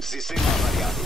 Sistema avariado.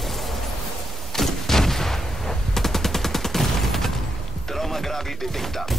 Trauma grave detectado.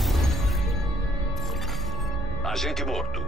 Agente morto.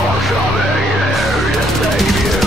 coming here to save you.